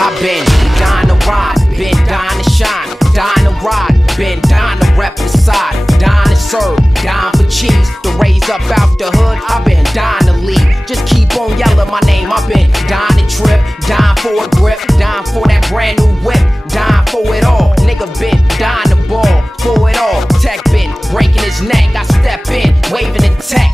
I've been dying to ride, been dying to shine, dying to ride, been dying to rep the side, dying to serve, dying for cheese. To raise up out the hood, I've been dying to leave. Just keep on yelling my name, I've been dying to trip, dying for a grip, dying for that brand new whip, dying for it all. Nigga been dying to ball for it all. Tech been breaking his neck, I step in, waving the tech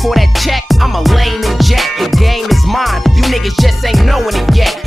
for that check. I'm a lane and jet, the game is mine. You niggas just ain't knowing it yet.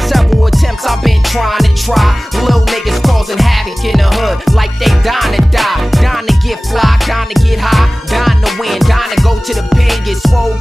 Like they dying to die. Dying to get fly, dying to get high, dying to win, dying to go to the pen, get swole,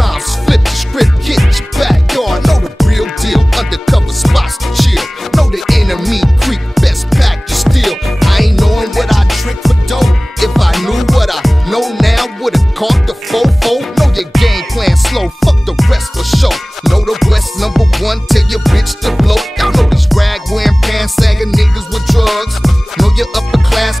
your game plan slow. Fuck the rest for show. Know the West number one. Tell your bitch to blow. Y'all know these rag wearing pants sagging niggas with drugs. Know your upper class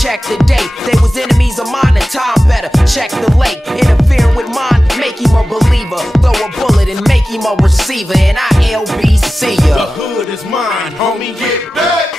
Check the date. They was enemies of mine, the time better. Check the lake. Interfering with mine, make him a believer. Throw a bullet and make him a receiver. And I LBC ya. The hood is mine, homie. Get back.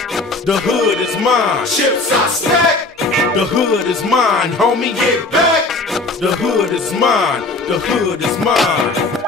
The hood is mine. Chips I stack. The hood is mine, homie. Get back. The hood is mine. The hood is mine.